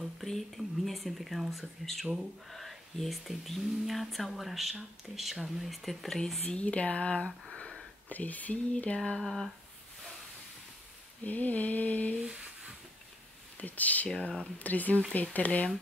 Salut prieteni, bine sunt pe canalul Sofia Show. Este dimineața, ora 7 și la noi este trezirea. Trezirea. Ei. Deci uh, trezim fetele.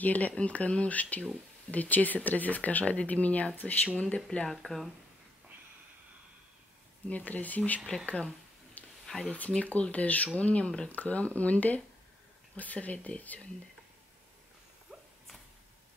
Ele încă nu știu de ce se trezesc așa de dimineață și unde pleacă. Ne trezim și plecăm. Haideți, micul dejun, ne îmbrăcăm. Unde? O să vedeți unde.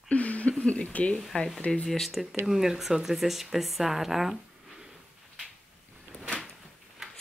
ok, hai, trezește-te. Merg să o trezesc și pe Sara.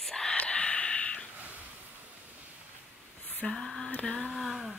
Sara! Sara!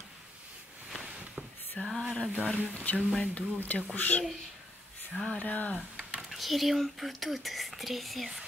Sara doarme cel mai dulce acuș. Sara! Ieri eu am putut să trezesc.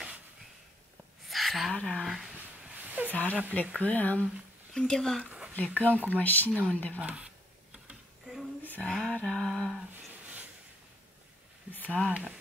Sara! Sara, plecăm! Undeva. Plecăm cu mașina undeva. Sara! Sara!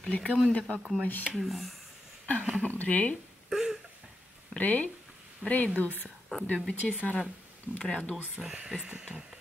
Plecăm undeva cu mașina. Vrei? Vrei? Vrei dusă. De obicei Sara vrea dusă peste tot.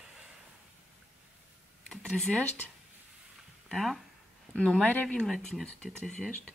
Te trezești? Da? Nu mai revin la tine, tu te trezești?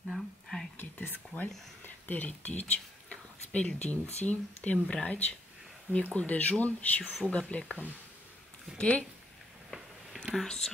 Da? Hai, ok, te scoli, te ridici, speli dinții, te îmbraci, micul dejun și fuga plecăm. Ok? Așa.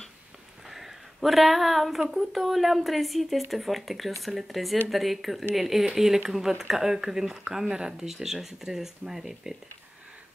Ura, am făcut-o, le-am trezit. Este foarte greu să le trezesc, dar ele, ele când văd că, că vin cu camera, deci deja se trezesc mai repede.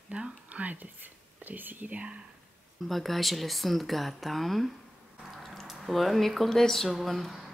Da? Haideți, trezirea. Bagajele sunt gata. Luăm micul dejun.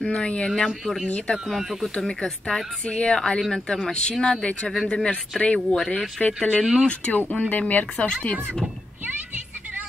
Noi ne-am pornit, acum am făcut o mică stație, alimentăm mașina, deci avem de mers 3 ore. Fetele nu știu unde merg sau știți?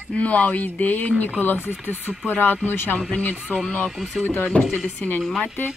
Nu au idee, Nicolas este supărat, nu și-am venit somnul, acum se uită la niște desene animate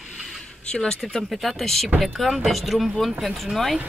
și îl așteptăm pe tată și plecăm, deci drum bun pentru noi.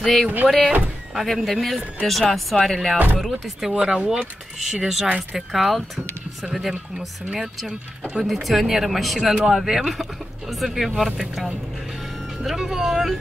3 ore, avem de mers, deja soarele a apărut, este ora 8 și deja este cald. Să vedem cum o să mergem. Condiționieră, mașină nu avem, o să fie foarte cald. Drum bun!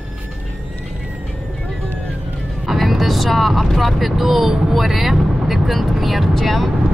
Avem deja aproape două ore de când mergem.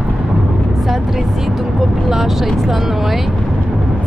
S-a trezit un copilaș aici la noi.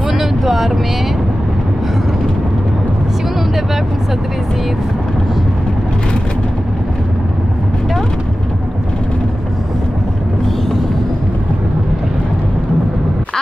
Unul doarme. și unul undeva cum s-a trezit. Da?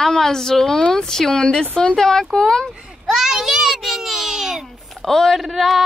Am ajuns și unde suntem acum? La Iediniț! Ora!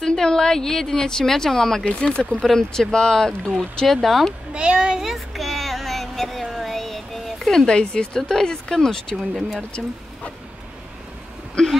Suntem la Iedineț și mergem la magazin să cumpărăm ceva dulce, da? Dar eu am zis că noi mergem la Iediniț. Când ai zis tu? Tu ai zis că nu știu unde mergem.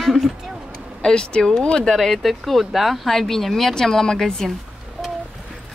Am știut. Ai știut, dar ai tăcut, da? Hai bine, mergem la magazin.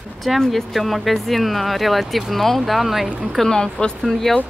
Mergem, este un magazin uh, relativ nou, da? Noi încă nu am fost în el.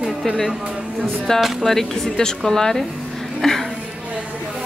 Fetele stă la rechizite școlare.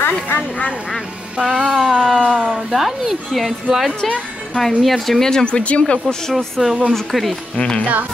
An, an, an, an. Wow, da, Nichi, îți place? Hai, mergem, mergem, fugim, că cu o să luăm jucării. Da.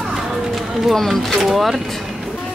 Luăm un tort.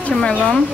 Ce mai luăm?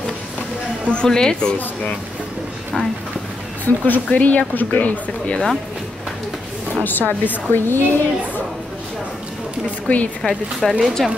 Pufuleți? Nicolas, da. Hai. Sunt cu jucării, ia cu jucării să fie, da? Așa, biscuiți. Biscuiți, haideți să alegem.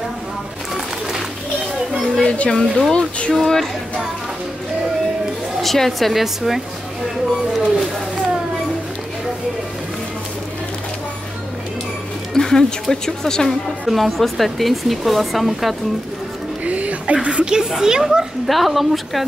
Așa micuț. Când am fost atenți, Nicola s-a mâncat un... Ai deschis singur? Da, l-am mușcat.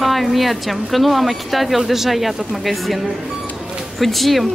Hai, mergem. Că nu l-am achitat, el deja ia tot magazinul. Fugim.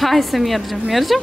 Hai să mergem. Mergem?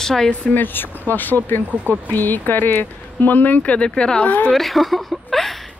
Așa e să mergi la shopping cu copiii care mănâncă de pe rafturi.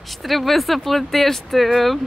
și trebuie să plătești. uh,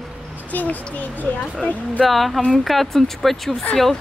Cine știe ce e asta? Da, am mâncat un ciupa ciups el.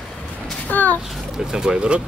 Ah, Aveți nevoie, vă rog?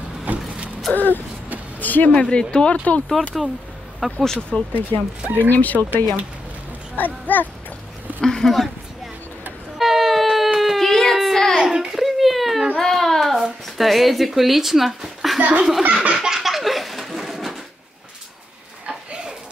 Ce mai vrei? Tortul? Tortul? Acușă să-l tăiem. Venim și îl tăiem. Привет, Садик! Привет! Это Эдику лично?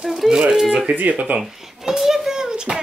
Давай, заходи, я потом. Привет, девочка.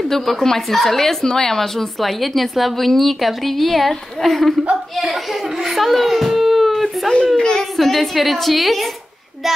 Иду покумать интерес, но я мажу слоедня славу Ника, привет. Салют, салют. Сунтесь веречить? Да.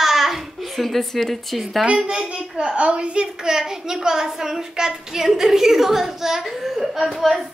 Sunteți fericiți, da? Când zic că auzit că Nicola s-a mușcat Kendrill așa a fost...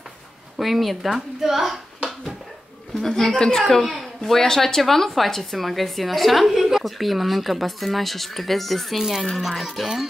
voi așa ceva nu faceți în magazin, așa? Copiii mănâncă bastonașe și privesc desene animate.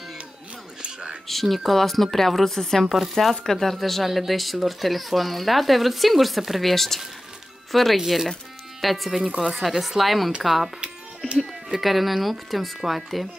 Și Nicolas nu prea a vrut să se împărțească, dar deja le dă și lor telefonul. Da? Tu ai vrut singur să privești, fără ele. Uitați-vă, Nicolas are slime în cap, pe care noi nu putem scoate.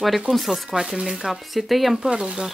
Oare cum să-l scoatem din cap? Să-i tăiem părul doar.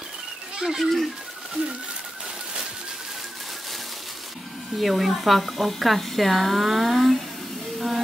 Eu îmi fac o cafea.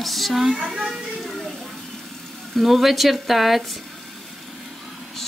Așa. Nu vă certați.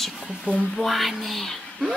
Și cu bomboane. Mm!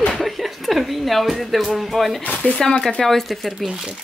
Iată bine, auzi de bomboane. Dai seama, cafeaua este fierbinte.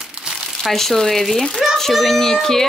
Hai și Levi, și lui Nichi.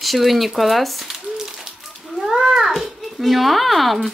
Și lui Nicolas. Nu! No.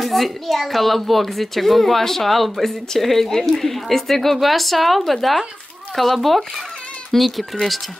Zi, calaboc, zice gogoașa albă, zice Evi. Este gogoașa albă, da? Calaboc? Nichi, privește.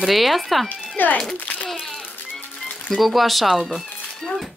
Vrei asta? Da. Gogoașa.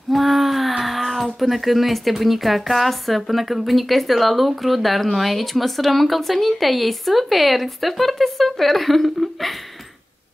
Wow, până când nu este bunica acasă, până când bunica este la lucru, dar noi aici măsurăm încălțămintea ei. Super, este foarte super.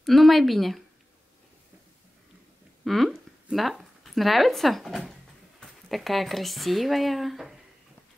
Numai bine. Mm? Da? Nравится? Такая красивая.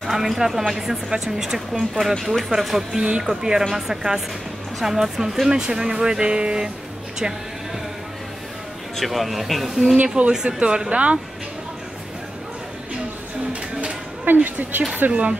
Am intrat la magazin să facem niște cumpărături fără copii. Copiii au rămas acasă. Și am luat smântână și avem nevoie de... Ce? Чего, ну? Неfolositor, da? Hai niște chipsuri luăm.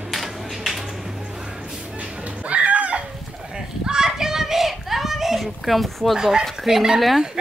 Jucăm fotbal cu câinele.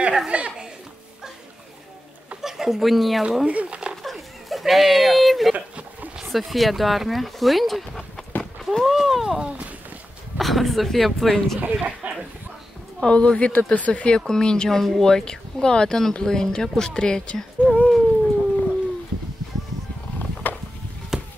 Cu bunelul. Sofia doarme. Plânge? Oh! Sofia plânge. Au lovit-o pe Sofia cu mingea în ochi. Gata, nu plânge, acum își trece.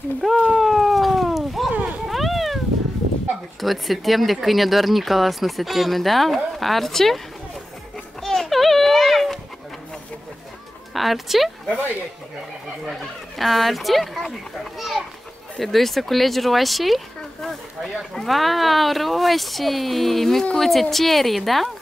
Da! Toți se tem de câine, doar Nicolas nu se teme, da? Arci? Arci? Arci? Te duci să culegi roșii? Wow, roșii! Micuțe, cherry, da?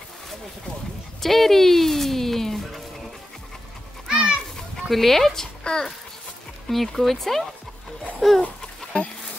Cherry! Culegi? Micuțe?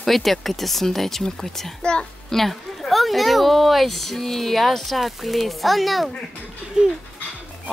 Uite câte sunt aici, micuțe. Да. Ia. Oh no. Roșii, așa, culese. Oh no.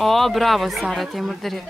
Oh, bravo, Sara, te-ai murdărit.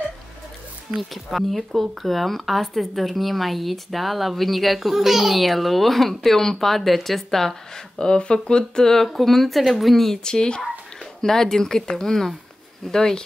Nichi, pa. Ne culcăm, astăzi dormim aici, da, la bunica cu bunelul, pe un pat de acesta uh, făcut uh, cu mânuțele bunicii, da, din câte? 1, 2,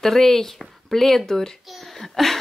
3 pleduri.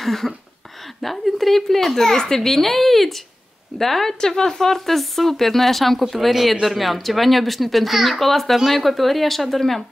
da, din 3 pleduri. Este bine aici? Da, ceva foarte super. Noi așa în copilărie dormeam. Ceva neobișnuit pentru Nicolas, dar noi în copilărie așa dormeam.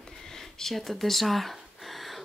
Și iată deja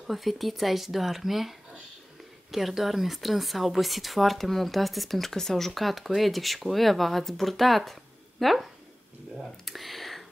o fetiță aici doarme. Chiar doarme strâns, s-a obosit foarte mult astăzi pentru că s-au jucat cu Edic și cu Eva, ați burdat. Da? Да.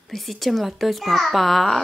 Vă zicem la toți papa.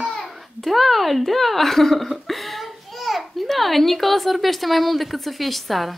Da, da. Da, Nicolas vorbește mai mult decât Sofia și Sara.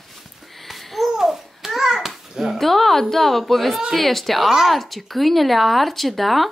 Da, da, vă povestește. Arce, câinele Arce, da?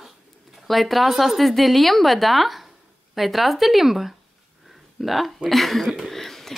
L-ai tras astăzi de limbă, da? L-ai tras de limbă? Da?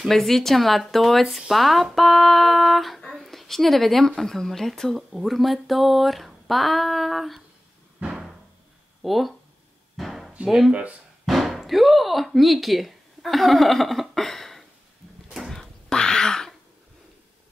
Vă zicem la toți pa, pa! Și ne revedem în filmulețul următor. Pa! O! Bum! Oh, Niki! pa!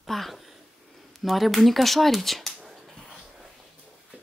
Pa! Nu are bunica șoarici.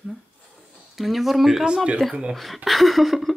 Nu? Nu ne vor mânca sper, noapte. Sper că nu.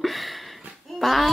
pa!